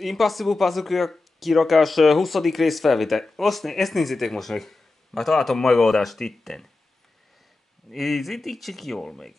Impossible Puzzle kirakás 20. rész felvétel. Azt, ezt nézzétek most meg. Már találtam megoldást itten. Nézzétek csak jól meg.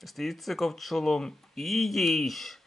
Ezt összekapcsolom így is.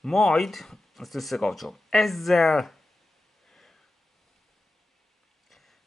Majd ezt összekapcsolom ezzel.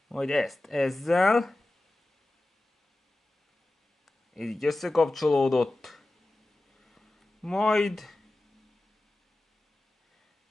Majd ezt ezzel. Így összekapcsolódott. Majd...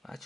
Már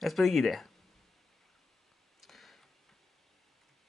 Ez pedig ide.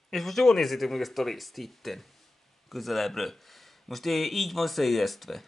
És most jól nézzétek meg ezt a részt itten. Közelebbről. Most így van szerjesztve.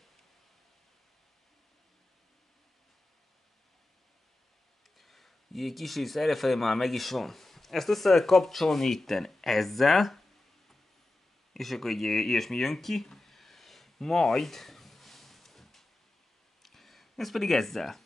Egy kis rész errefelé már meg is van. Ezt össze lehet kapcsolni itten ezzel. És akkor így ilyesmi jön ki. Majd. Ez pedig ezzel.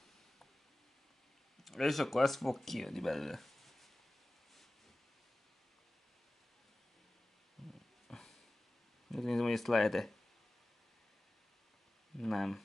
És akkor ez fog kijönni belőle. Megnézem, hogy ezt lehet-e. Nem.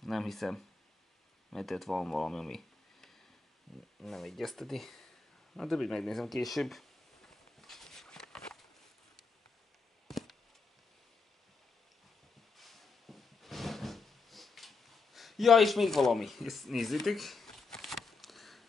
Nem hiszem. Mert itt van valami, ami nem egyezteti. Na, többit megnézem később. Ja, és még valami. Ezt nézzétek.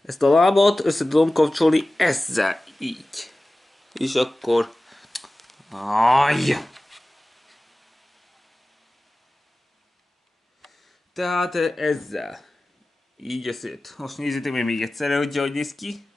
Ezt a lábat össze tudom kapcsolni ezzel, így. És akkor... Ajj! Tehát ezzel. Így összét. Most nézzétek meg még egyszer, hogy hogy néz ki.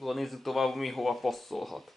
Akkor nézzük tovább, mi hova passzolhat.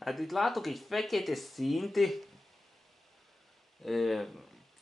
Hát itt látok egy fekete színt,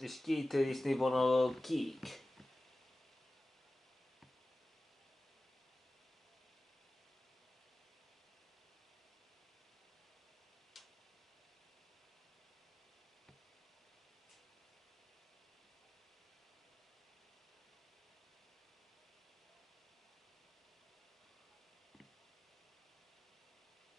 és két résznél van a kék.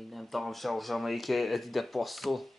Aj, nem tudom sehol sem, amelyik ide passzol.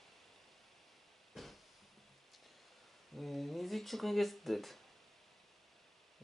Nézzük meg ezt.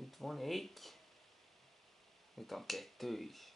Itt van egy. Itt van kettő is.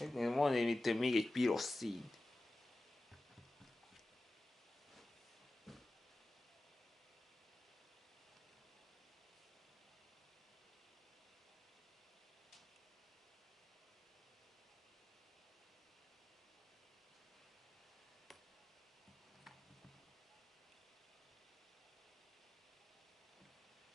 Itt van itt még egy piros szín.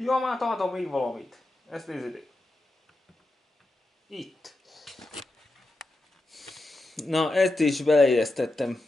Ja, már találtam még valamit. Ezt nézzétek. Itt. Na, ezt is beleéreztettem.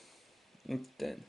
Itten.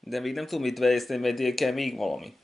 De még nem tudom mit beérezteni, mert kell még valami.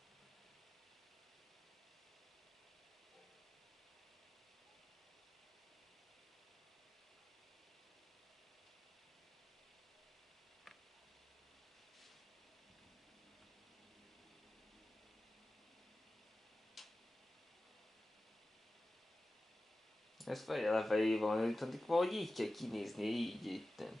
Ez feje lefelé van, addig valahogy így kell kinézni, így itten.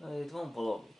Na, itt van valami.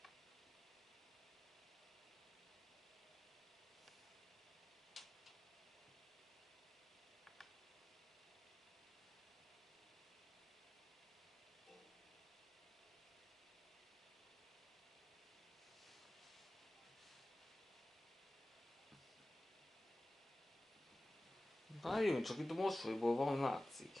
Várjon, csak itt a mosolyból van látszik.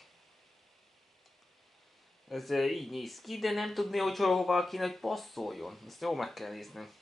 Ez eh, így néz ki, de nem tudni, hogy hova kéne, hogy passzoljon. Ezt jól meg kell néznem.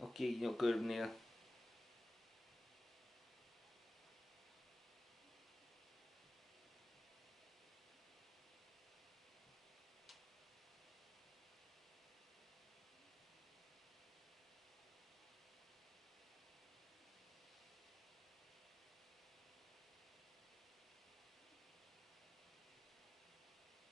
A nyakörvnél.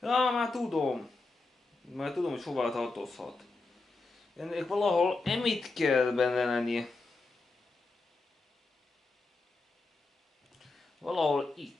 Ja, már tudom. Már tudom, hogy hova tartozhat. Ennek valahol emit kell benne lennie. Valahol itt.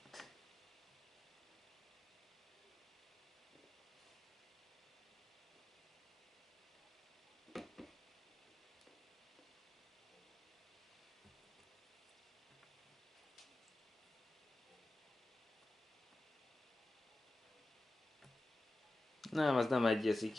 Nem, ez nem egyezik.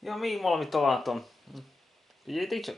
Ja, még valamit találtam. Figyeljétek csak.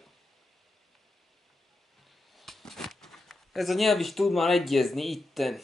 Ez a nyelv is tud már egyezni itten.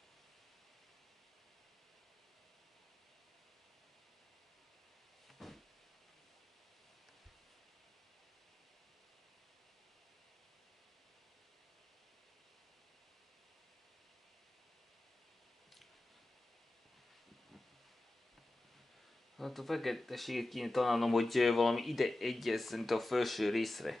Hát a feketeséget kéne találnom, hogy valami ide egyezzen a felső részre.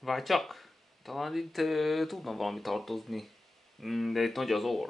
Várj csak! Talán itt uh, tudna valami tartozni. Mm, de itt nagy az orr.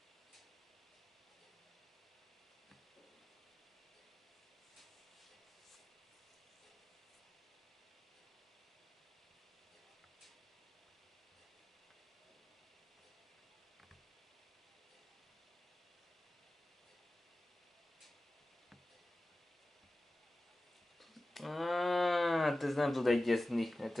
Hát ez nem tud egyezni. Hát,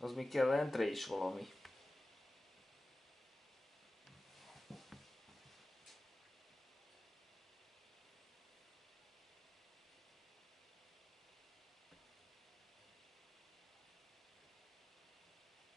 az még kell lentre is valami.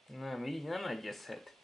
Nem, így nem egyezhet.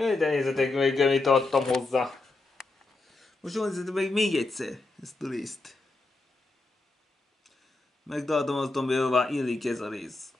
Hé, de nézzetek meg, mit adtam hozzá. Most nézzetek meg még egyszer ezt a részt. Megtartom azt, amivel illik ez a rész.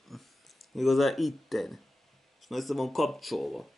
Igazán itten. És messze van kapcsolva.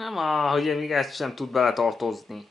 Nem áll, hogy még ezt sem tud beletartozni.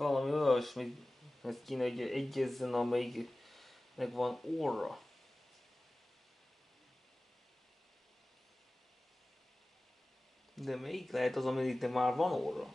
Valami olyasmi, ez kéne, hogy egyezzen, amelyik meg van óra. De melyik lehet az, de már van óra?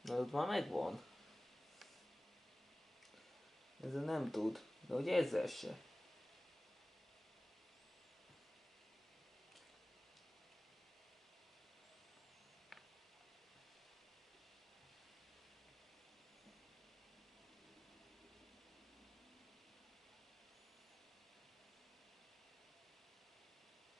Na, ott már megvan. Ezzel nem tud. De hogy ezzel se.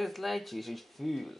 Ez lehetséges, hogy fül.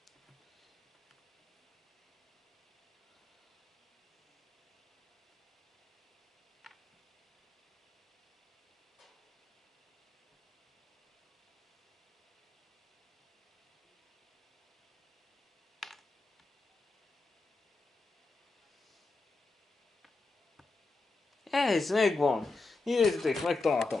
Ez megvan. Nézzétek, megtaláltam.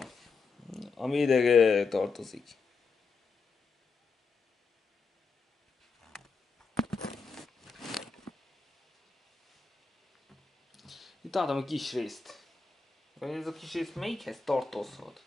Ami ide tartozik. Itt találtam egy kis részt. Vagy ez a kis rész melyikhez tartozhat?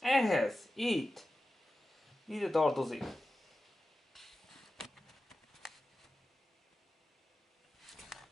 Ehhez, itt. Ide tartozik.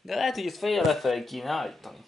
De lehet, hogy ezt fejjel lefelé kéne állítani.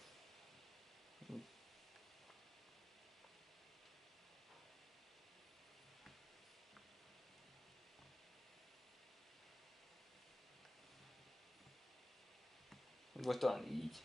Vagy talán így.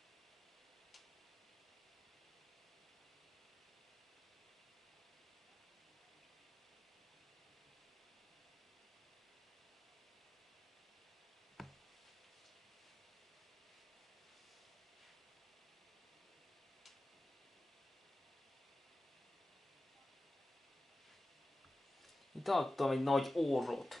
Itt adtam egy nagy orrot.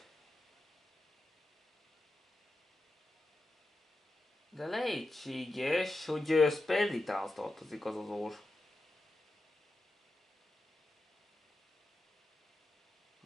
De lehetséges, hogy Spellitához tartozik az az orr.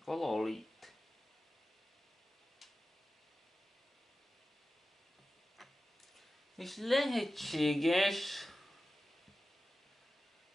Valahol itt. És lehetséges,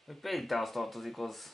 hogy Spellitához tartozik az,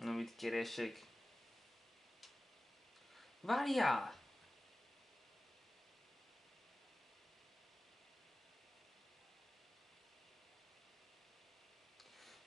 amit keresek. Várjál!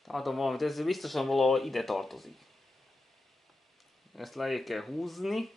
Találtam valamit, ez biztosan valahol ide tartozik. Ezt le kell húzni.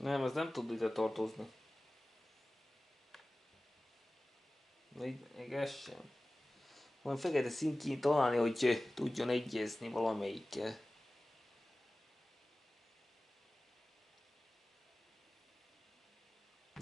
Nem, ez nem tud ide tartozni. Még, még ez sem. Van fekete szintjén találni, hogy tudjon egyezni valamelyikkel.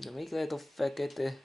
De még lehet a fekete?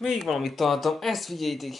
Még valamit találtam, ezt figyeljétek!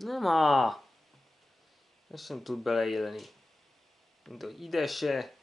Nem á! Ez sem tud beleélni. Mint hogy ide se.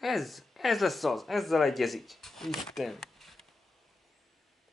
Ez, ez lesz az, ezzel egyezik. Itten.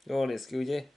Jól néz ki, ugye?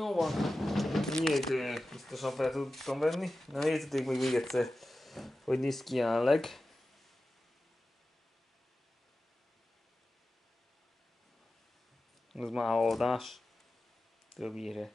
Jó van. Biztosan fel tudtam venni. Na nézzétek még még egyszer, hogy néz ki jelenleg. Ez már oldás. Többnyire.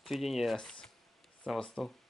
Úgyhogy ennyi lesz. Szevasztok.